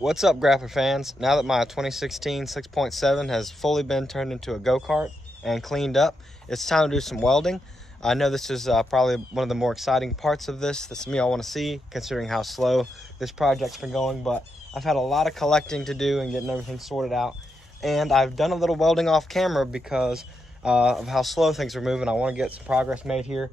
What's up, Grappler fans? Now that my 2016 6.7 has fully been turned into a go-kart and cleaned up, it's time to do some welding. I know this is uh, probably one of the more exciting parts of this. This is me I want to see, considering how slow this project's been going, but I've had a lot of collecting to do and getting everything sorted out. And I've done a little welding off camera because uh, of how slow things are moving. I want to get some progress made here.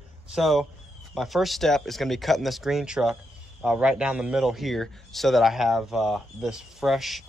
So my first step is going to be cutting this green truck uh, right down the middle here so that I have uh, this fresh,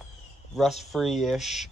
rust-free-ish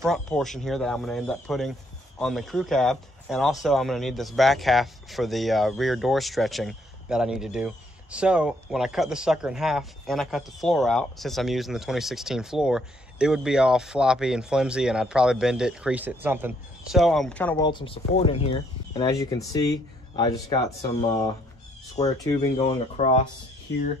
front portion here that I'm going to end up putting on the crew cab. And also I'm going to need this back half for the uh, rear door stretching that I need to do. So when I cut the sucker in half and I cut the floor out, since I'm using the 2016 floor, it would be all floppy and flimsy and I'd probably bend it, crease it, something. So I'm trying to weld some support in here. And as you can see, I just got some uh, square tubing going across here.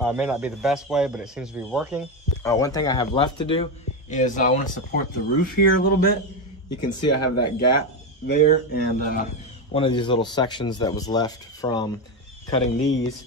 Uh, may not be the best way, but it seems to be working. Uh, one thing I have left to do is I want to support the roof here a little bit. You can see I have that gap there and uh, one of these little sections that was left from cutting these.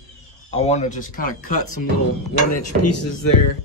I want to just kind of cut some little one inch pieces there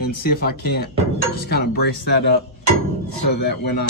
and see if I can't just kind of brace that up so that when I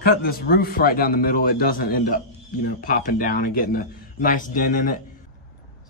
cut this roof right down the middle, it doesn't end up, you know, popping down and getting a nice dent in it.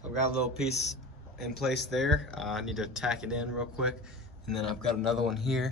So I've got a little piece in place there. Uh, I need to tack it in real quick. And then I've got another one here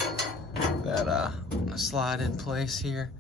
that uh, I'm gonna slide in place here.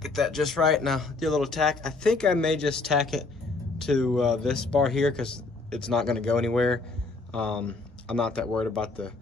Get that just right. Now, do a little tack. I think I may just tack it to uh, this bar here because it's not gonna go anywhere. Um, I'm not that worried about the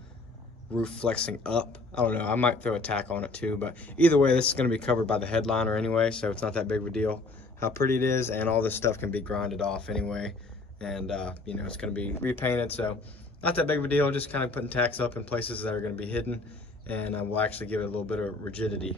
roof flexing up. I don't know, I might throw a tack on it too, but either way, this is gonna be covered by the headliner anyway, so it's not that big of a deal how pretty it is, and all this stuff can be grinded off anyway, and uh, you know, it's gonna be repainted, so not that big of a deal, just kind of putting tacks up in places that are gonna be hidden, and uh, we'll actually give it a little bit of rigidity.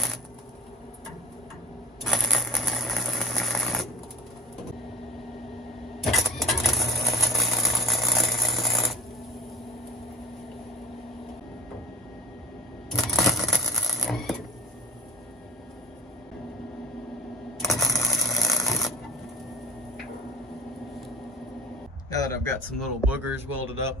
Now that I've got some little boogers welded up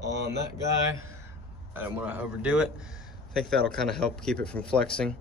on that guy, I don't want to overdo it. I think that'll kind of help keep it from flexing.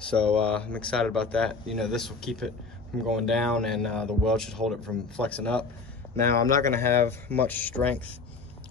So uh, I'm excited about that. You know, this will keep it from going down and uh, the weld should hold it from flexing up. Now, I'm not going to have much strength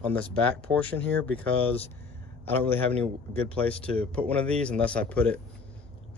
on this back portion here because I don't really have any good place to put one of these unless I put it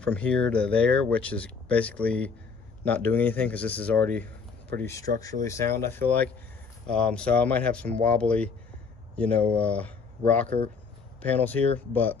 from here to there, which is basically not doing anything because this is already pretty structurally sound, I feel like. Um, so I might have some wobbly, you know, uh, rocker panels here, but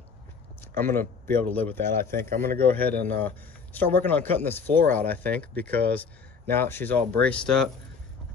I'm gonna be able to live with that, I think. I'm gonna go ahead and uh, start working on cutting this floor out, I think, because now she's all braced up.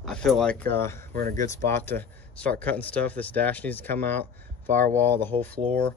I feel like uh, we're in a good spot to start cutting stuff. This dash needs to come out, firewall, the whole floor.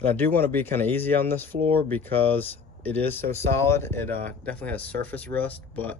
And I do want to be kind of easy on this floor because it is so solid. It uh, definitely has surface rust, but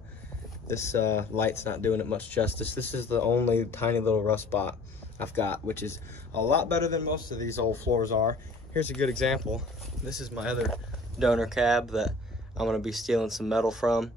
this uh, light's not doing it much justice. This is the only tiny little rust spot I've got, which is a lot better than most of these old floors are. Here's a good example. This is my other donor cab that I'm gonna be stealing some metal from.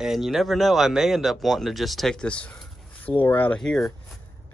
And you never know, I may end up wanting to just take this floor out of here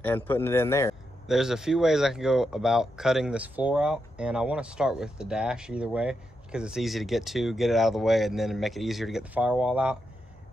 and putting it in there. There's a few ways I can go about cutting this floor out, and I wanna start with the dash either way, because it's easy to get to, get it out of the way, and then make it easier to get the firewall out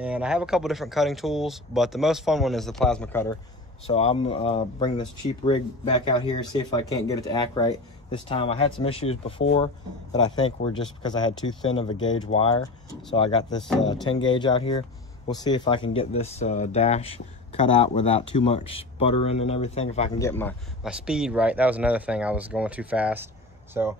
and I have a couple different cutting tools, but the most fun one is the plasma cutter. So I'm uh, bringing this cheap rig back out here, see if I can't get it to act right this time. I had some issues before that I think were just because I had too thin of a gauge wire. So I got this uh, 10 gauge out here. We'll see if I can get this uh, dash cut out without too much sputtering and everything. If I can get my, my speed right. That was another thing, I was going too fast. So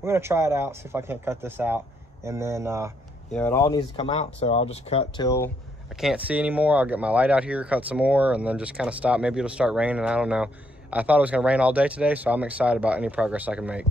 we're gonna try it out, see if I can't cut this out. And then, uh, you know, it all needs to come out. So I'll just cut till I can't see anymore. I'll get my light out here, cut some more, and then just kind of stop. Maybe it'll start raining. I don't know. I thought it was going to rain all day today, so I'm excited about any progress I can make.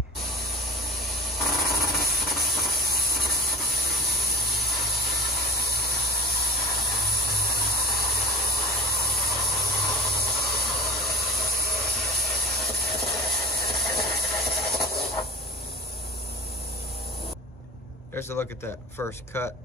There's a look at that first cut.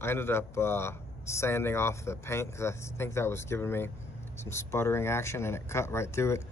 I ended up uh, sanding off the paint because I think that was giving me some sputtering action and it cut right through it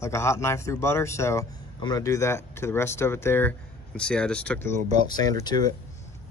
like a hot knife through butter. So I'm gonna do that to the rest of it there. Can see I just took the little belt sander to it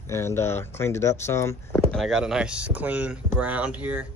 and uh, cleaned it up some. And I got a nice clean ground here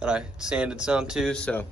that I sanded some too. So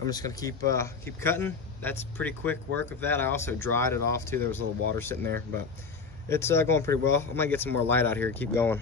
I'm just gonna keep uh, keep cutting. That's pretty quick work of that. I also dried it off too. There was a little water sitting there, but it's uh, going pretty well. I might get some more light out here keep going.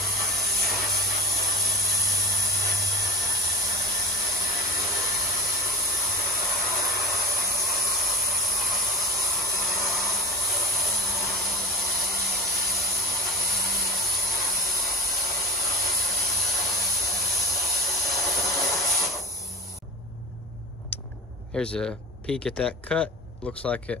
Here's a peek at that cut. Looks like it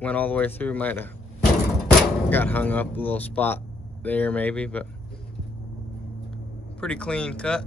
went all the way through. Might have got hung up a little spot there maybe, but pretty clean cut.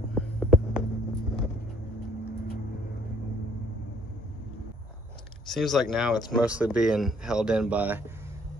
Seems like now it's mostly being held in by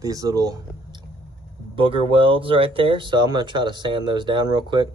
these little booger welds right there. So I'm gonna try to sand those down real quick.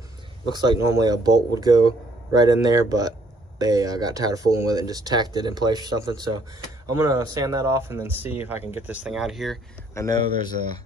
Looks like normally a bolt would go right in there, but they uh, got tired of fooling with it and just tacked it in place or something. So I'm gonna sand that off and then see if I can get this thing out of here. I know there's a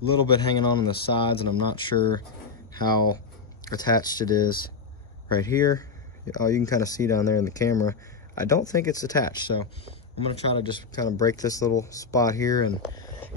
little bit hanging on on the sides and I'm not sure how attached it is right here. Oh, you can kind of see down there in the camera. I don't think it's attached, so I'm gonna try to just kind of break this little spot here and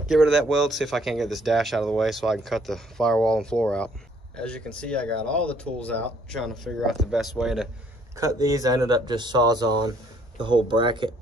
get rid of that weld, see if I can't get this dash out of the way so I can cut the firewall and floor out. As you can see, I got all the tools out, trying to figure out the best way to cut these. I ended up just sawzalling the whole bracket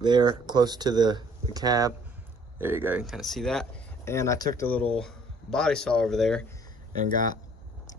there close to the, the cab. There you go, you can kind of see that. And I took the little body saw over there and got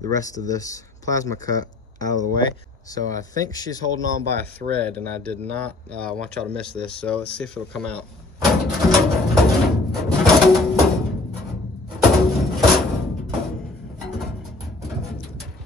the rest of this plasma cut out of the way. So I think she's holding on by a thread and I did not uh, want y'all to miss this. So let's see if it'll come out.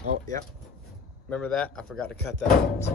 Oh, yep, Remember that? I forgot to cut that out.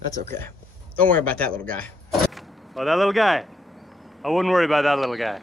That's okay. Don't worry about that little guy. Oh, that little guy? I wouldn't worry about that little guy.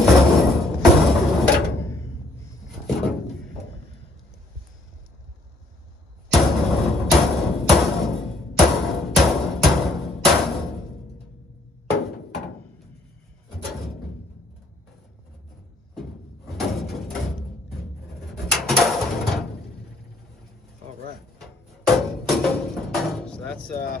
That's uh,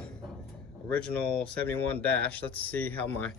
original 71 dash. Let's see how my,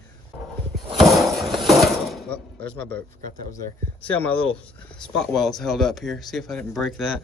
oh, there's my boat. Forgot that was there. See how my little spot welds held up here. See if I didn't break that.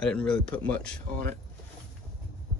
I didn't really put much on it.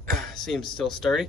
Seems still sturdy.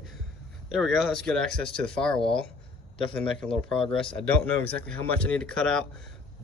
There we go. That's good access to the firewall. Definitely making a little progress. I don't know exactly how much I need to cut out,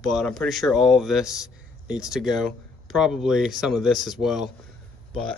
but I'm pretty sure all of this needs to go. Probably some of this as well, but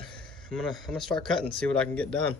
I'm gonna I'm gonna start cutting, see what I can get done.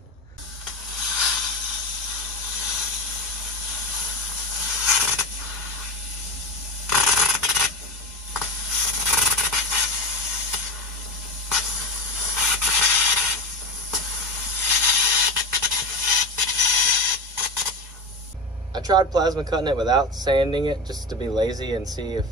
I tried plasma cutting it without sanding it just to be lazy and see if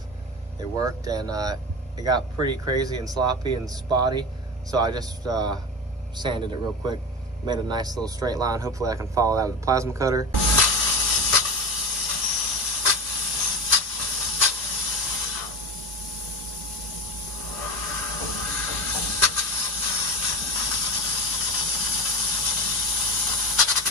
it worked and uh, it got pretty crazy and sloppy and spotty. So I just uh, sanded it real quick, made a nice little straight line. Hopefully I can follow that with the plasma cutter.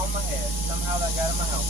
on my head. Somehow that got in my helmet.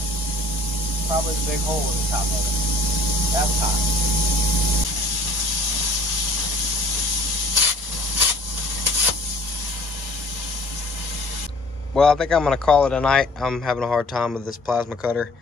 Probably the big hole in the top of it. That's hot. Well, I think I'm gonna call it a night. I'm having a hard time with this plasma cutter.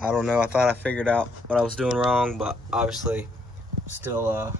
I don't know. I thought I figured out what I was doing wrong, but obviously still uh,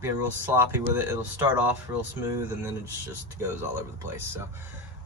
being real sloppy with it. It'll start off real smooth and then it just goes all over the place. So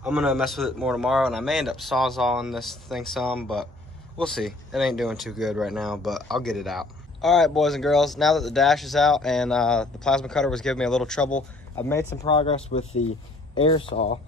I'm gonna mess with it more tomorrow and I may end up sawzalling this thing some, but we'll see. It ain't doing too good right now, but I'll get it out. All right, boys and girls, now that the dash is out and uh, the plasma cutter was giving me a little trouble, I've made some progress with the air saw.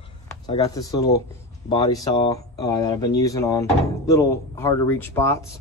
I got this little body saw uh, that I've been using on little hard to reach spots.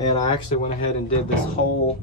And I actually went ahead and did this whole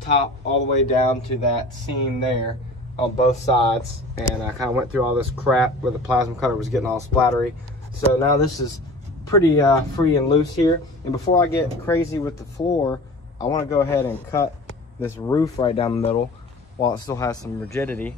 top all the way down to that seam there on both sides. And I kind of went through all this crap where the plasma cutter was getting all splattery. So now this is pretty uh, free and loose here. And before I get crazy with the floor, I want to go ahead and cut this roof right down the middle while it still has some rigidity.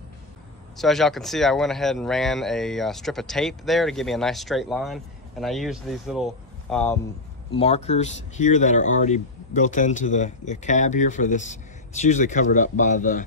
So as y'all can see, I went ahead and ran a uh, strip of tape there to give me a nice straight line. And I used these little um, markers here that are already built into the, the cab here for this. It's usually covered up by the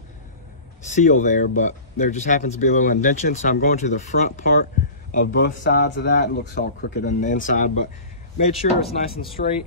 seal there, but there just happens to be a little indentation. So I'm going to the front part of both sides of that. It looks all crooked on the inside, but made sure it's nice and straight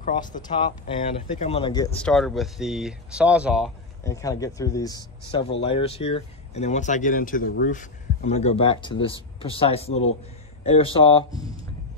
across the top. And I think I'm gonna get started with the Sawzall and kind of get through these several layers here and then once I get into the roof, I'm gonna go back to this precise little air saw,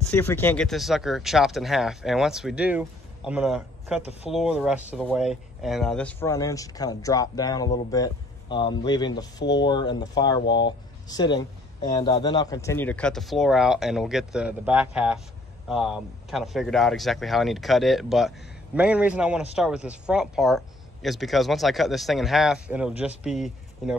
see if we can't get this sucker chopped in half. And once we do, I'm gonna cut the floor the rest of the way. And uh, this front end should kind of drop down a little bit, um, leaving the floor and the firewall sitting. And uh, then I'll continue to cut the floor out and we'll get the, the back half um, kind of figured out exactly how I need to cut it. But main reason I wanna start with this front part is because once I cut this thing in half, it'll just be you know,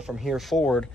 from here forward,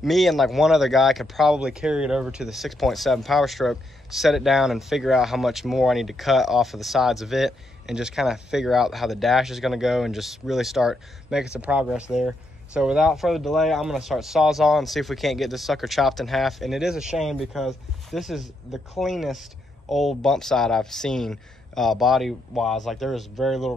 me and like one other guy could probably carry it over to the 6.7 power stroke, set it down and figure out how much more I need to cut off of the sides of it and just kind of figure out how the dash is going to go and just really start making some progress there. So without further delay, I'm going to start sawzall and see if we can't get this sucker chopped in half. And it is a shame because this is the cleanest old bump side I've seen uh, body wise. Like there is very little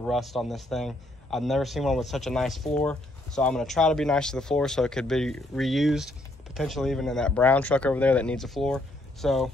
rust on this thing. I've never seen one with such a nice floor. So I'm gonna try to be nice to the floor so it could be reused, potentially even in that brown truck over there that needs a floor. So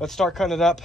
let's start cutting it up.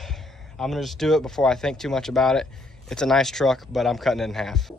I'm gonna just do it before I think too much about it. It's a nice truck, but I'm cutting it in half.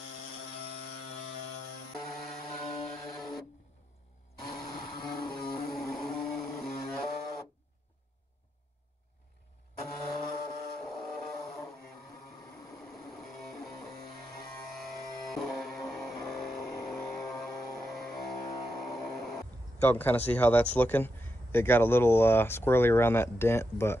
Y'all can kind of see how that's looking. It got a little uh, squirrely around that dent, but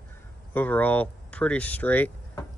overall pretty straight.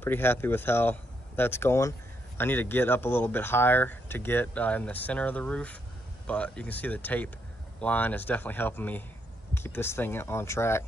Pretty happy with how that's going. I need to get up a little bit higher to get uh, in the center of the roof, but you can see the tape line is definitely helping me keep this thing on track.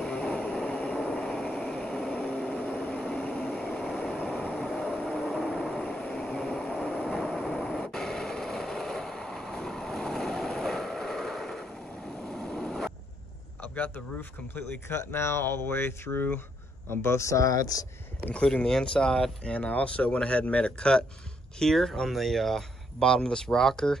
I've got the roof completely cut now all the way through on both sides, including the inside. And I also went ahead and made a cut here on the uh, bottom of this rocker,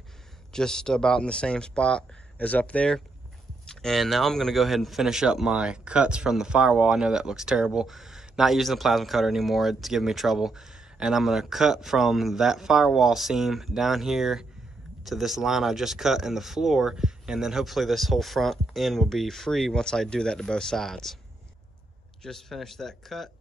just about in the same spot as up there. And now I'm gonna go ahead and finish up my cuts from the firewall. I know that looks terrible. Not using the plasma cutter anymore, it's giving me trouble. And I'm gonna cut from that firewall seam down here to this line I just cut in the floor and then hopefully this whole front end will be free once I do that to both sides. Just finished that cut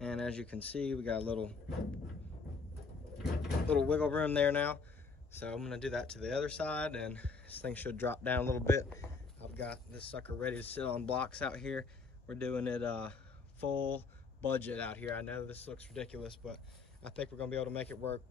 and as you can see we got a little little wiggle room there now so I'm gonna do that to the other side and this thing should drop down a little bit. I've got this sucker ready to sit on blocks out here. We're doing it uh, full budget out here. I know this looks ridiculous but I think we're gonna be able to make it work.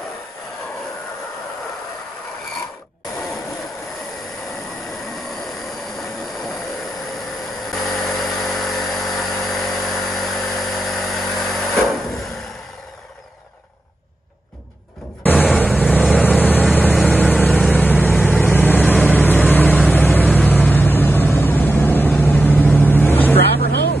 drive her home.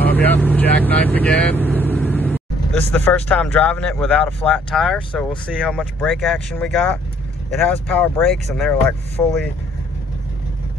Oh, yeah, jackknife again. This is the first time driving it without a flat tire, so we'll see how much brake action we got. It has power brakes and they're like fully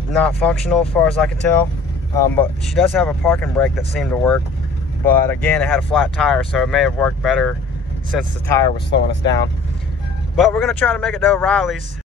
not functional as far as I can tell. Um, but she does have a parking brake that seemed to work. But again, it had a flat tire, so it may have worked better since the tire was slowing us down. But we're gonna try to make it to O'Reilly's.